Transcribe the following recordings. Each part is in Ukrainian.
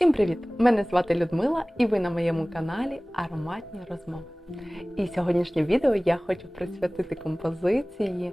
Всім привіт! Мене звати Людмила і ви на моєму каналі Ароматні розмови. І сьогоднішнє відео я хочу присвятити композиції,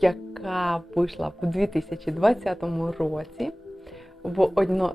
яка вийшла в 2020 році в, одно,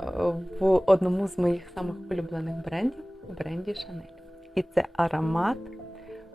в одному з моїх самих улюблених брендів бренді Chanel. І це аромат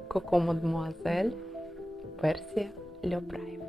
Coco Mademoiselle версія Le Brave.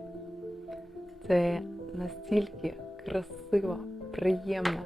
Це настільки красива, приємна,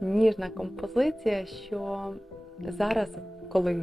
ніжна композиція, що зараз, коли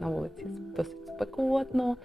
на вулиці досить спекотно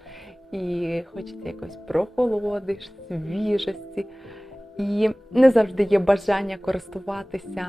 і хочеться якось прохолоди, свіжості, і не завжди є бажання користуватися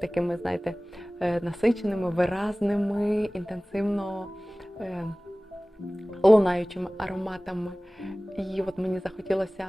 такими, знаєте, е, насиченими, виразними, інтенсивно е, лунаючими ароматами. І от мені захотілося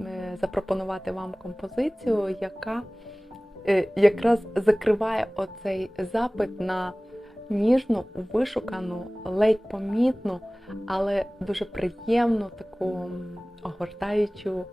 е, запропонувати вам композицію, яка якраз закриває оцей запит на ніжну, вишукану, ледь помітну, але дуже приємну таку огортаючу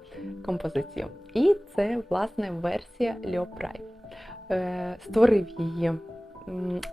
композицію. І це, власне, версія Leo Prime. Створив її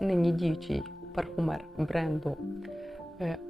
нині діючий парфумер бренду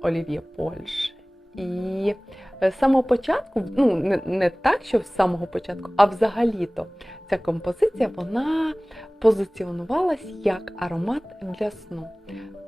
Олів'є Польш. І з самого початку, ну не, не так, що з самого початку, а взагалі-то ця композиція вона позиціонувалась як аромат для сну.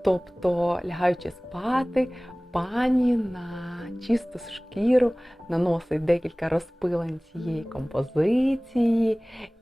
Тобто, лягаючи спати, пані на чисту шкіру наносить декілька розпилень цієї композиції,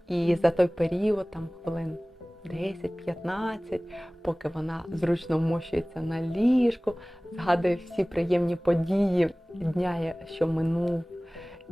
і за той період, там хвилин 10-15, поки вона зручно вмощується на ліжку, згадує всі приємні події дня, що минув,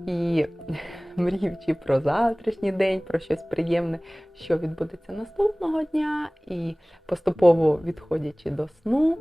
і мріючи про завтрашній день, про щось приємне, що відбудеться наступного дня, і поступово відходячи до сну.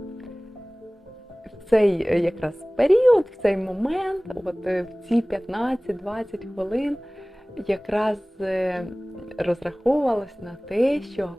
В цей е, якраз період, в цей момент, от е, в ці 15-20 хвилин якраз е, розраховувалось на те, що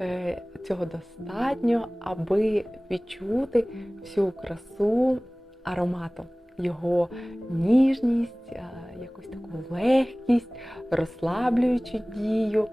е, цього достатньо, аби відчути всю красу аромату, його ніжність, якусь таку легкість, розслаблюючу дію.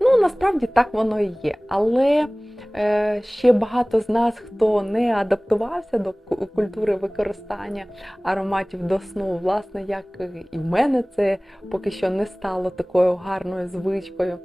Ну, насправді так воно і є. Але е, ще багато з нас, хто не адаптувався до культури використання ароматів до сну, власне, як і в мене це поки що не стало такою гарною звичкою.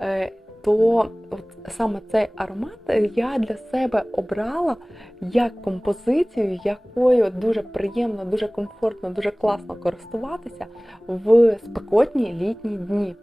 Е, то от саме цей аромат я для себе обрала як композицію, якою дуже приємно, дуже комфортно, дуже класно користуватися в спекотні літні дні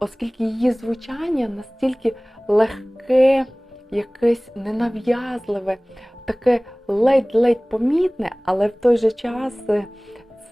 оскільки її звучання настільки легке, якесь ненав'язливе, таке ледь-ледь помітне, але в той же час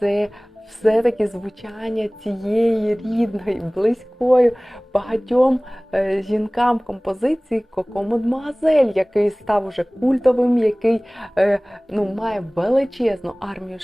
це все-таки звучання цієї рідної, близької багатьом е, жінкам композиції Коко Мадмуазель, який став уже культовим, який е, ну, має величезну армію.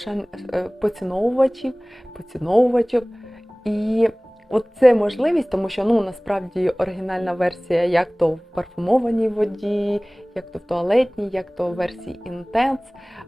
Е, поціновувачів, поціновувачів. І От це можливість, тому що ну насправді оригінальна версія, як то в парфумованій воді, як то в туалетній, як то в версії інтенс.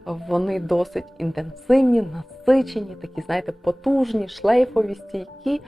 вони досить інтенсивні, насичені, такі, знаєте, потужні, шлейфові, стійкі.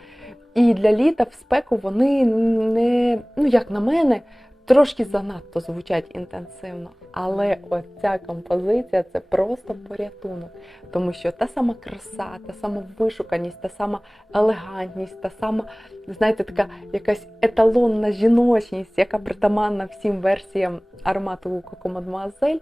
І для літа в спеку вони не, ну як на мене, трошки занадто звучать інтенсивно. Але оця композиція це просто порятунок. Тому що та сама краса, та сама вишуканість, та сама елегантність, та сама, знаєте, така якась еталонна жіночність, яка притаманна всім версіям аромату Mademoiselle,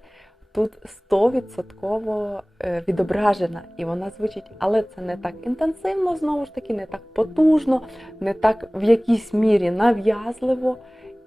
тут 100% е, відображена. І вона звучить, але це не так інтенсивно, знову ж таки, не так потужно, не так в якійсь мірі нав'язливо.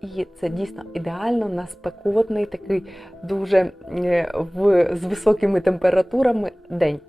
І це дійсно ідеально на спекотний, такий дуже е, в, з високими температурами день.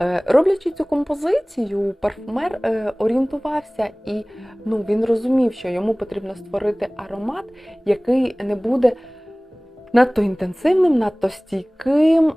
Е, роблячи цю композицію, парфумер е, орієнтувався і ну, він розумів, що йому потрібно створити аромат, який не буде надто інтенсивним, надто стійким,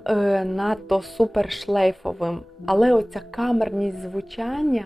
надто супершлейфовим. Але оця камерність звучання,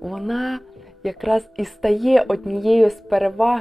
вона якраз і стає однією з переваг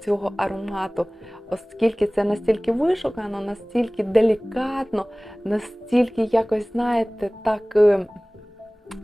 цього аромату, оскільки це настільки вишукано, настільки делікатно, настільки якось, знаєте, так е,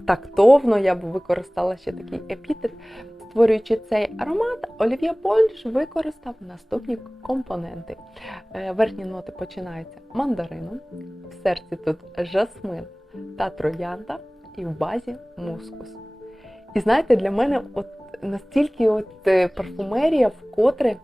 тактовно, я б використала ще такий епітет, Створюючи цей аромат, Олів'є Польш використав наступні компоненти. Е, Верхні ноти починаються мандарином, в серці тут жасмин та троянда, і в базі мускус. І знаєте, для мене от настільки от е, парфумерія вкотре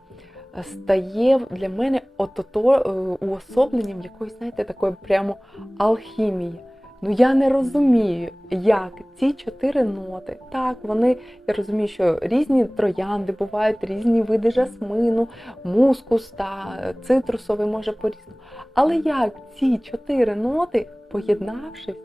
е, стає для мене от-ото е, уособленням якоїсь, знаєте, такої прямо алхімії. Ну я не розумію, як ці чотири ноти. Так, вони, я розумію, що різні троянди бувають, різні види жасмину, мускус та цитрусовий може по-різному. Але як ці чотири ноти, поєднавшись,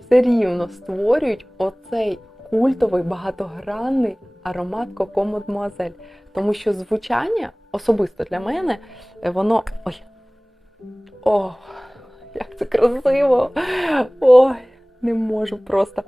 все рівно створюють оцей культовий багатогранний аромат Коко Мадмуазель. Тому що звучання особисто для мене, е, воно. Ой! О, як це красиво! Ой, не можу просто.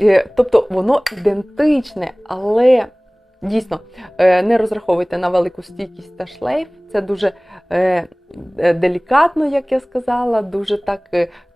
Е, Тобто воно ідентичне, але дійсно е, не розраховуйте на велику стійкість та шлейф. Це дуже делікатно, як я сказала, дуже так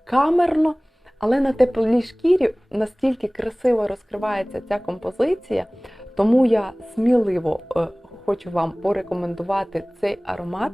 камерно. Але на теплій шкірі настільки красиво розкривається ця композиція, тому я сміливо е, хочу вам порекомендувати цей аромат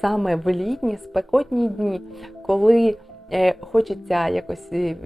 саме в літні спекотні дні, коли е, хочеться якось е,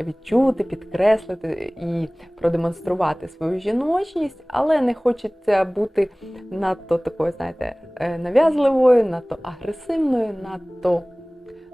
відчути, підкреслити і продемонструвати свою жіночність, але не хочеться бути надто такою, знаєте, нав'язливою, надто агресивною, надто.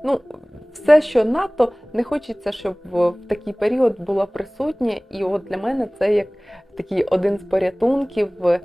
Ну, все, що надто, не хочеться, щоб в такий період було присутнє. І от для мене це як такий один з порятунків е,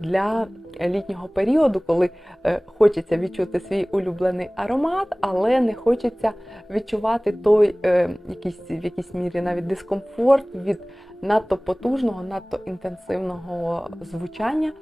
для літнього періоду, коли е, хочеться відчути свій улюблений аромат, але не хочеться відчувати той е, якийсь, в якійсь мірі навіть дискомфорт від надто потужного, надто інтенсивного звучання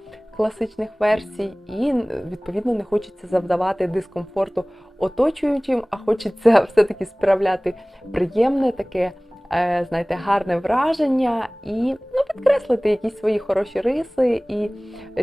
класичних версій, і відповідно не хочеться завдавати дискомфорту оточуючим, а хочеться все-таки справляти приємне таке. е, Знаєте, гарне враження і ну, підкреслити якісь свої хороші риси, і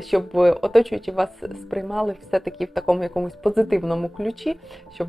щоб оточуючі вас сприймали все-таки в такому якомусь позитивному ключі, щоб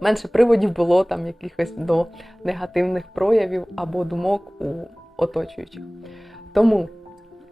менше приводів було там якихось до негативних проявів або думок у оточуючих. Тому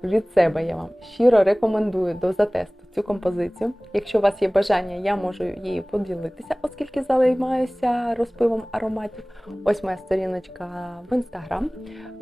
від себе я вам щиро рекомендую до затесту цю композицію. Якщо у вас є бажання, я можу її поділитися, оскільки займаюся розпивом ароматів. Ось моя сторіночка в інстаграм.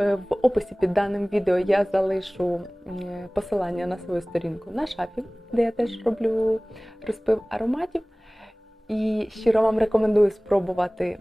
Е, В описі під даним відео я залишу посилання на свою сторінку на шафі, де я теж роблю розпив ароматів. І щиро вам рекомендую спробувати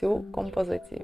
цю композицію.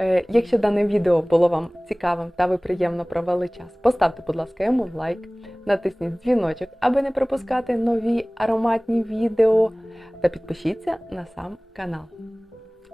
Е, Якщо дане відео було вам цікавим та ви приємно провели час, поставте, будь ласка, йому лайк, натисніть дзвіночок, аби не пропускати нові ароматні відео, та підпишіться на сам канал.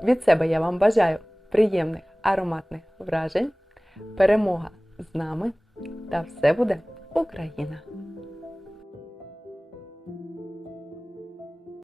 Від себе я вам бажаю приємних ароматних вражень, перемога з нами та все буде Україна!